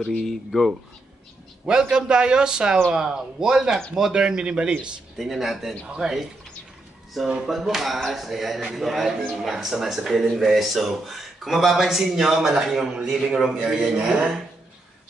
three, go. Welcome tayo sa uh, Walnut Modern Minimalist. Tingnan natin. Okay. So, pagbukas, ayan, nandito ang ating mga kasama sa Philinvest. So, kung mapapansin nyo, malaki yung living room area niya.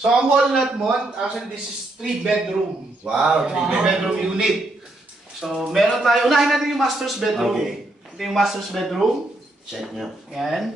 So ang Walnut Mod, actually this is 3 bedroom. Wow, 3 three bedroom unit. So meron tayo, unahin natin yung master's bedroom. Okay. Ito yung master's bedroom. Check nyo. Yan.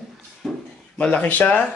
Malaki siya.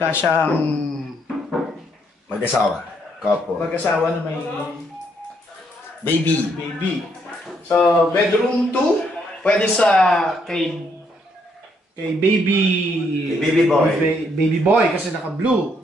Kasyang Mag-asawa. Couple. mag-asawa na may Baby. baby. So, bedroom 2, pwede sa kay kay baby Kay baby boy. ba- baby boy kasi naka-blue.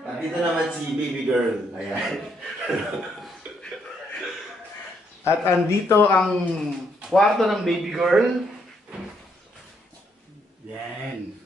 Nandito naman si baby girl. Ayan. At andito ang kwarto ng baby girl. Yan.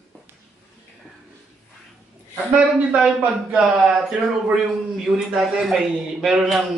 At meron din tayo pag uh, turn over yung unit natin, may meron ng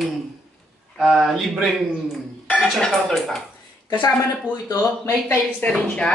ah, libreng kitchen countertop. Kasama na po ito, may tiles na rin siya,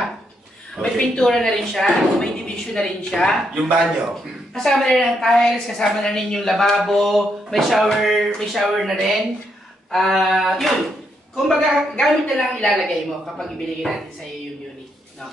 may Okay. pintura na rin siya, may division na rin siya. Yung banyo. Kasama na rin ang tiles, kasama na rin yung lababo, may shower, may shower na rin. Ah, yun. Kumbaga, gamit na lang ilalagay mo kapag ibinigay natin sa iyo yung unit. No?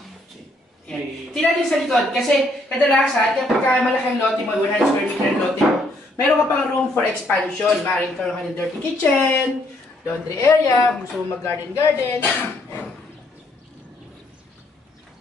Yan. Tingnan natin sa likod kasi kadalasan, kapag malaki ang lote mo, 100 square meter ang lote mo, meron ka pang room for expansion. Maaaring karoon ka ng dirty kitchen, laundry area, gusto mo mag-garden-garden.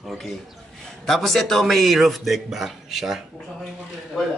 Okay. Tapos ito may roof deck ba siya? Wala.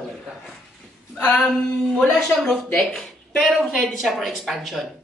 Um, wala siyang roof deck, pero pwede siya for expansion.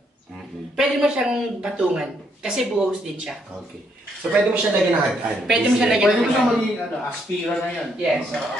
Pwede mo siyang batungan, kasi buhos din siya. Okay. So pwede mo siya lagyan ng. Pwede mo siya lagyan Pwede mo siyang maging ano, aspira na yan. Yes. Oo.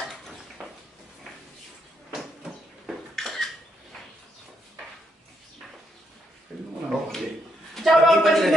Okay. Tsaka Pag pag iba